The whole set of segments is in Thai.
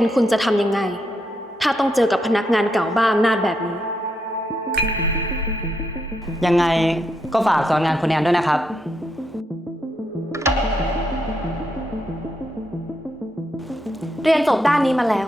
เป็นคุณจะทำยังไง ถ้าต้องเจอกับพนักงานเก่าบ้าอำนาจแบบนี้ ยังไงก็ฝากสอนงานคุณแอนด้วยนะครับ เรียนจบด้านนี้มาแล้ว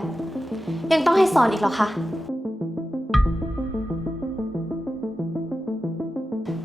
ยังต้องให้สอนอีกเหรอคะ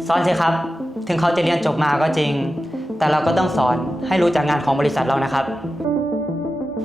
สอนสิครับ ถึงเขาจะเรียนจบมาก็จริง แต่เราก็ต้องสอนให้รู้จักงานของบริษัทเรานะครับ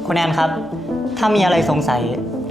คุณแอนครับ ถ้ามีอะไรสงสัย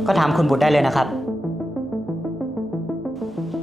ก็ถามคุณบุตรได้เลยนะครับ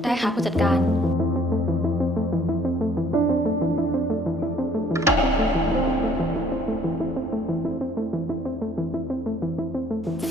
ได้ค่ะผู้จัดการ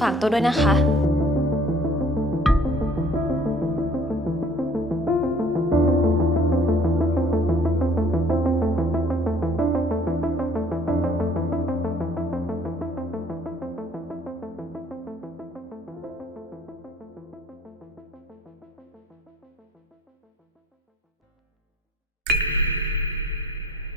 ฝากตัวด้วยนะคะ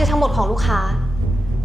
ชื่อทั้งหมดของลูกค้า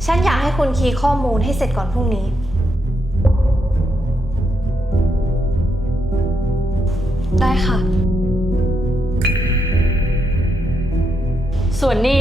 ฉันอยากให้คุณคีย์ข้อมูลให้เสร็จก่อนพรุ่งนี้ ได้ค่ะ ส่วนนี้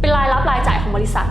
เป็นรายรับรายจ่ายของบริษัท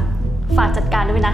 ฝากจัดการด้วยนะ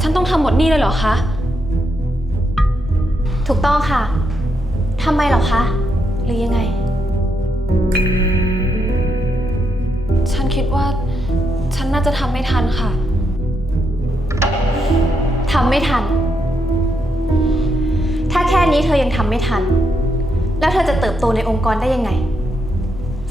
ฉันต้องทำหมดนี่เลยเหรอคะ ถูกต้องค่ะ ทำไมเหรอคะ หรือยังไง ฉันคิดว่า ฉันน่าจะทำไม่ทันค่ะ ทำไม่ทัน ถ้าแค่นี้เธอยังทำไม่ทัน แล้วเธอจะเติบโตในองค์กรได้ยังไง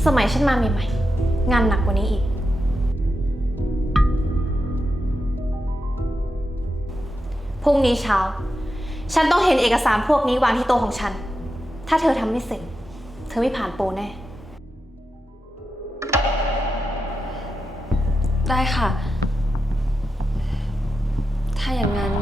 สมัยฉันมาใหม่ๆงานหนักกว่านี้อีก พรุ่งนี้เช้า ฉันต้องเห็นเอกสารพวกนี้วางที่โต๊ะของฉัน ถ้าเธอทำไม่เสร็จ เธอไม่ผ่านโปรแน่ ได้ค่ะ ถ้าอย่างนั้น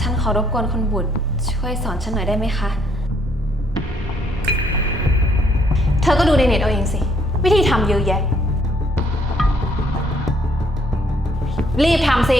ฉันขอรบกวนคุณบุตร ช่วยสอนฉันหน่อยได้ไหมคะ เธอก็ดูในเน็ตเอาเองสิ วิธีทำเยอะแยะ รีบทำสิ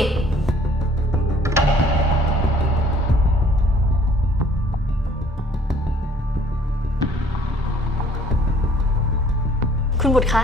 คุณบุตรคะ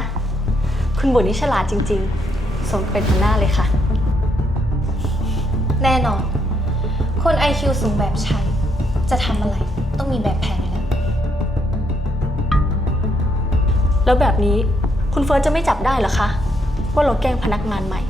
คุณบุตรนี่ฉลาดจริง ๆ สมเป็นหัวหน้าเลยค่ะ แน่นอน คน IQ สูงแบบฉันจะทำอะไรต้องมีแบบแผนอยู่แล้ว แล้วแบบนี้คุณเฟิร์สจะไม่จับได้เหรอคะ ว่าเราแกล้งพนักงานใหม่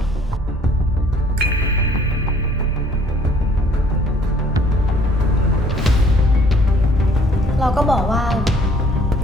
เราก็บอกว่า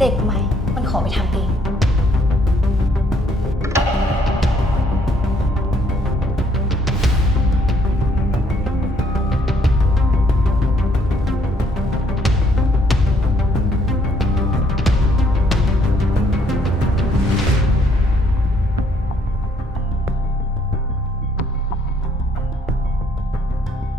เด็กใหม่มันขอไปทำเอง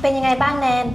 เป็นยังไงบ้างแนน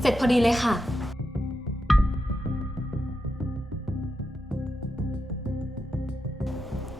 เสร็จพอดีเลยค่ะ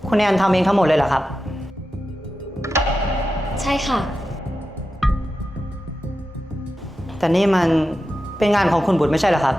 คุณแอนทำเองทั้งหมดเลยเหรอครับ ใช่ค่ะ แต่นี่มันเป็นงานของคุณบุตรไม่ใช่เหรอครับ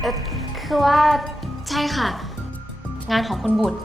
เอ่อคือว่าใช่ค่ะ งานของคุณบุตร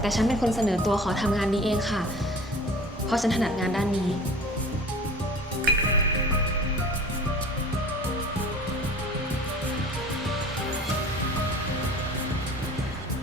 แต่ฉันเป็นคนเสนอตัวขอทำงานนี้เองค่ะ เพราะฉันถนัดงานด้านนี้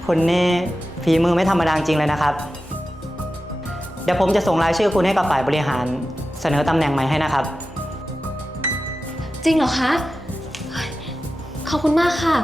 คุณนี่ฝีมือไม่ธรรมดาจริงเลยนะครับ เดี๋ยวผมจะส่งรายชื่อคุณให้กับฝ่ายบริหาร เสนอตำแหน่งใหม่ให้นะครับ จริงเหรอคะเฮ้ยขอบคุณมากค่ะ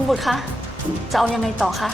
คุณบุตรคะ จะเอายังไงต่อคะ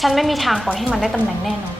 ฉันไม่มีทางปล่อยให้มันได้ตำแหน่งแน่นอน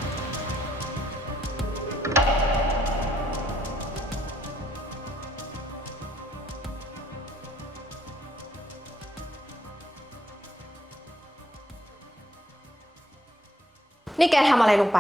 นี่แกทำอะไรลงไป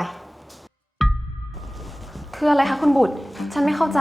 คืออะไรคะคุณบุตร ฉันไม่เข้าใจ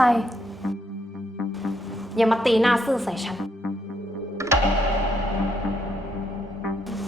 อย่ามาตีหน้าซื่อใส่ฉัน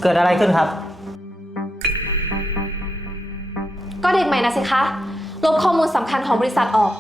เกิดอะไรขึ้นครับ ก็เด็กใหม่นะสิคะ ลบข้อมูลสำคัญของบริษัทออก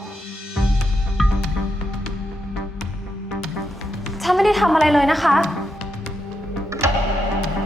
ฉันไม่ได้ทำอะไรเลยนะคะ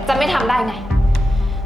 จะไม่ทำได้ไง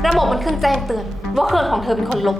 ระบบมันขึ้นแจ้งเตือน ว่าเครื่องของเธอเป็นคนลบ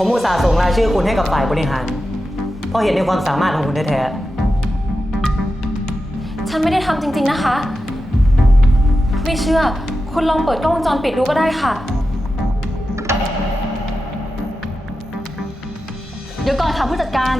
ผมอุตส่าห์ส่งรายชื่อคุณให้กับฝ่ายบริหาร เพราะเห็นในความสามารถของคุณแท้ฉันไม่ได้ทำจริง ๆนะคะ ไม่เชื่อ คุณลองเปิดกล้องวงจรปิดดูก็ได้ค่ะ เดี๋ยวก่อนค่ะผู้จัดการ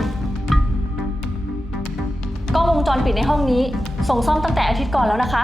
กล้องวงจรปิดในห้องนี้ ส่งซ่อมตั้งแต่อาทิตย์ก่อนแล้วนะคะ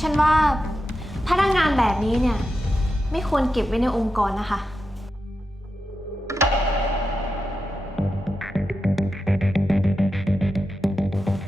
ฉันว่าพนักงานแบบนี้เนี่ย ไม่ควรเก็บไว้ในองค์กรนะคะ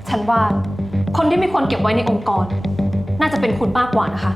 ฉันว่าคนที่ไม่ควรเก็บไว้ในองค์กร น่าจะเป็นคุณมากกว่านะคะ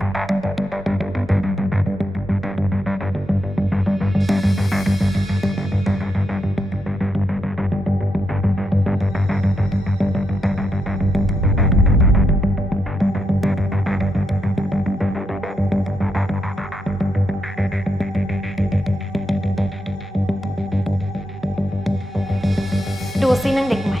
ซินางเด็กใหม่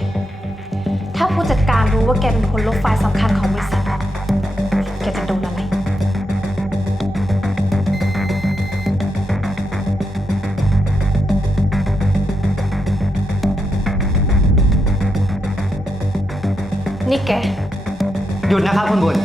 ถ้าผู้จัดการรู้ว่าแกเป็นคนลบไฟล์สำคัญของบริษัทแกจะโดนอะไร นี่แก หยุดนะครับคุณบุญ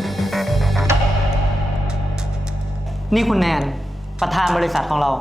นี่คุณแนนประธานบริษัทของเรา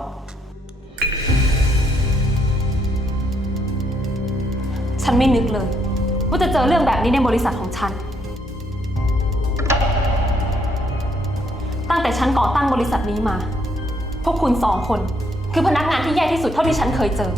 ฉันไม่นึกเลย ว่าจะเจอเรื่องแบบนี้ในบริษัทของฉัน ตั้งแต่ฉันก่อตั้งบริษัทนี้มา พวกคุณสองคน คือพนักงานที่แย่ที่สุดเท่าที่ฉันเคยเจอ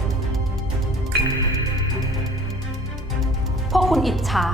พวกคุณอิจฉา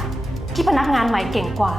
ที่พนักงานใหม่เก่งกว่า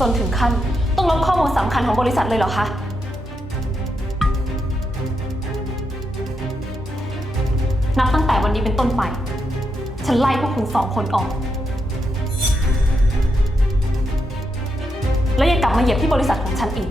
จนถึงขั้นต้องลบข้อมูลสำคัญของบริษัทเลยเหรอคะนับตั้งแต่วันนี้เป็นต้นไป ฉันไล่พวกคุณสองคนออก แล้วย่ากลับมาเหยียบที่บริษัทของฉันอีก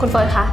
คุณเฟิร์นคะ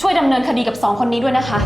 ช่วยดำเนินคดีกับสองคนนี้ด้วยนะคะ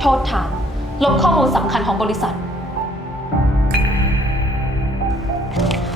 โทษฐานลบข้อมูลสำคัญของบริษัท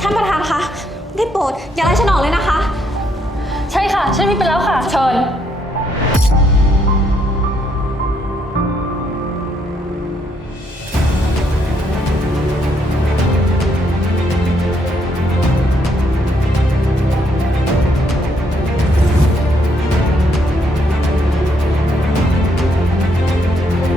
ท่านประธานคะ ได้โปรดอย่าไล่ฉันออกเลยนะคะ ใช่ค่ะ ฉันมีไปแล้วค่ะ เชิญ